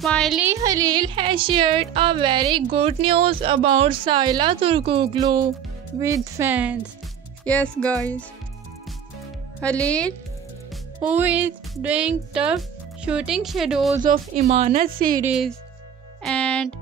Smiley Halil has shared a very good news about Saila Turkoglu with fans. Yes, guys. Halil, who is doing tough shooting shadows of Emanet series and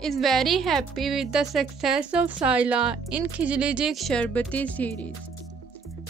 is very happy with the success of Saila in Kızılcık Şerbeti series.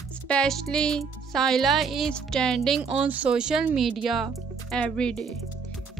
Especially, Saila is trending on social media every day.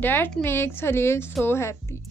That makes Halil so happy.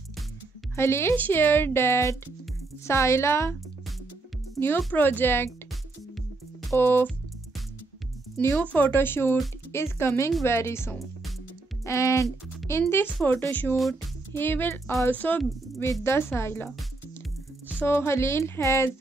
Halil shared that Saila new project of new photo shoot is coming very soon. And in this photo shoot, he will also with the Saila. So Halil has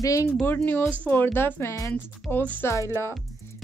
bring good news for the fans of Saila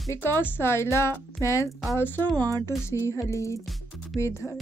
because Saila fans also want to see Halil with her.